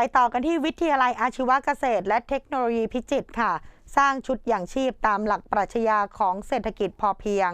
ไปต่อกันที่วิทยาลัยอาชีวเกษตร และเทคโนโลยีพิจิตรค่ะ สร้างชุดอย่างชีพตามหลักปรัชญาของเศรษฐกิจพอเพียง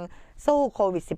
สู้โควิด -19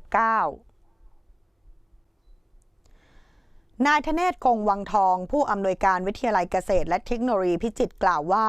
นายธเนศคงวังทอง ผู้อำนวยการวิทยาลัยเกษตร และเทคโนโลยีพิจิตรกล่าวว่า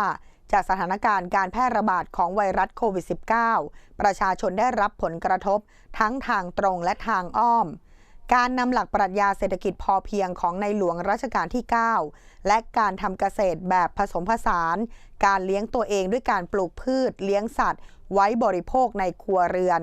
จากสถานการณ์การแพร่ระบาดของไวรัสโควิด -19 ประชาชนได้รับผลกระทบทั้งทางตรงและทางอ้อม การนำหลักปรัชญาเศรษฐกิจพอเพียงของในหลวงรัชกาลที่ 9 และการทำเกษตรแบบผสมผสาน การเลี้ยงตัวเองด้วยการปลูกพืช เลี้ยงสัตว์ ไว้บริโภคในครัวเรือน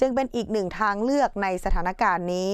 จึงเป็นอีกหนึ่งทางเลือกในสถานการณ์นี้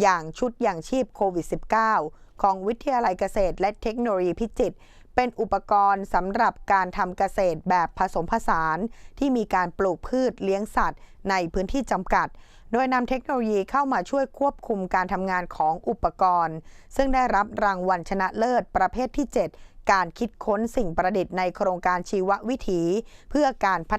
อย่างชุดอย่างชีพโควิด -19 ของวิทยาลัยเกษตรและเทคโนโลยีพิจิตรเป็นอุปกรณ์สำหรับการทำเกษตรแบบผสมผสาน ที่มีการปลูกพืชเลี้ยงสัตว์ ในพื้นที่จำกัด โดยนำเทคโนโลยีเข้ามาช่วยควบคุมการทำงานของอุปกรณ์ ซึ่งได้รับรางวัลชนะเลิศประเภทที่ 7 การคิดค้นสิ่งประดิษฐ์ในโครงการชีววิถี เพื่อการพั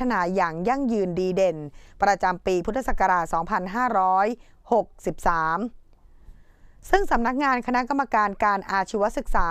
ฒนาอย่างยั่งยืนดีเด่น ประจำปีพุทธศักราช 2563 ซึ่งสำนักงานคณะกรรมการการอาชีวศึกษา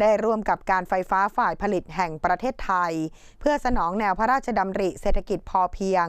ได้ร่วมกับการไฟฟ้าฝ่ายผลิตแห่งประเทศไทย เพื่อสนองแนวพระราชดำริเศรษฐกิจพอเพียง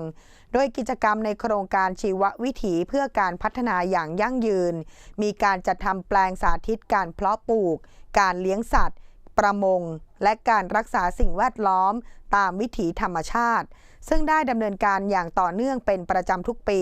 โดยกิจกรรมในโครงการชีววิถีเพื่อการพัฒนาอย่างยั่งยืน มีการจัดทำแปลงสาธิตการเพาะปลูก การเลี้ยงสัตว์ ประมง และการรักษาสิ่งแวดล้อมตามวิถีธรรมชาติ ซึ่งได้ดำเนินการอย่างต่อเนื่องเป็นประจำทุกปี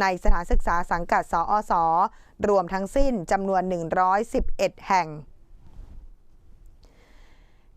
ในสถานศึกษาสังกัดสอสอรวมทั้งสิ้นจำนวน 111 แห่ง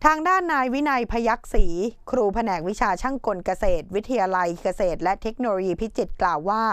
ทางด้านนายวินัยพยักษ์ศรีครูแผนกวิชาช่างกลเกษตร วิทยาลัยเกษตร และเทคโนโลยีพิจิตรกล่าวว่า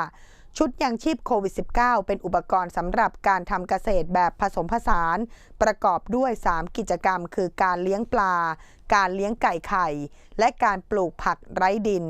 ชุดยังชีพโควิด -19 เป็นอุปกรณ์สำหรับการทำเกษตรแบบผสมผสาน ประกอบด้วย 3 กิจกรรม คือการเลี้ยงปลา การเลี้ยงไก่ไข่ และการปลูกผักไร้ดิน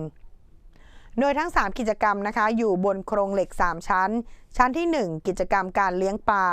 โดยทั้ง 3 กิจกรรมนะคะอยู่บนโครงเหล็ก 3 ชั้น ชั้นที่ 1 กิจกรรมการเลี้ยงปลา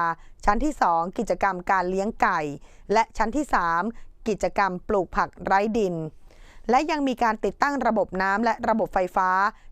ชั้นที่ 2 กิจกรรมการเลี้ยงไก่ และชั้นที่ 3 กิจกรรมปลูกผักไร้ดิน และยังมีการติดตั้งระบบน้ำและระบบไฟฟ้า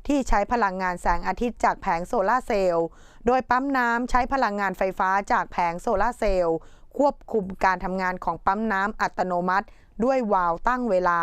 ที่ใช้พลังงานแสงอาทิตย์จากแผงโซลาร์เซลล์ โดยปั๊มน้ำใช้พลังงานไฟฟ้าจากแผงโซลาร์เซลล์ควบคุมการทำงานของปั๊มน้ำอัตโนมัติ ด้วยวาล์วตั้งเวลา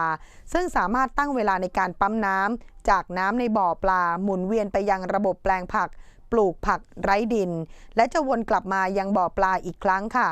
ซึ่งสามารถตั้งเวลาในการปั๊มน้ำจากน้ำในบ่อปลาหมุนเวียนไปยังระบบแปลงผัก ปลูกผักไร้ดิน และจะวนกลับมายังบ่อปลาอีกครั้งค่ะ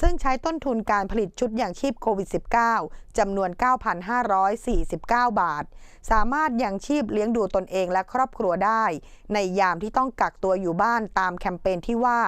ซึ่งใช้ต้นทุนการผลิตชุดอย่างชีพโควิด -19 จำนวน 9,549 บาท สามารถยังชีพเลี้ยงดูตนเองและครอบครัวได้ ในยามที่ต้องกักตัวอยู่บ้านตามแคมเปญที่ว่า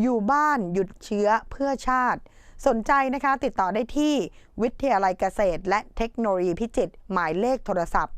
อยู่บ้านหยุดเชื้อเพื่อชาติ สนใจนะคะติดต่อได้ที่วิทยาลัยเกษตร และเทคโนโลยีพิจิตรหมายเลขโทรศัพท์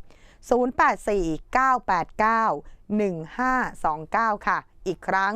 0849891529 ค่ะ อีกครั้ง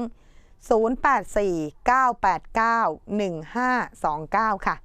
0849891529 ค่ะ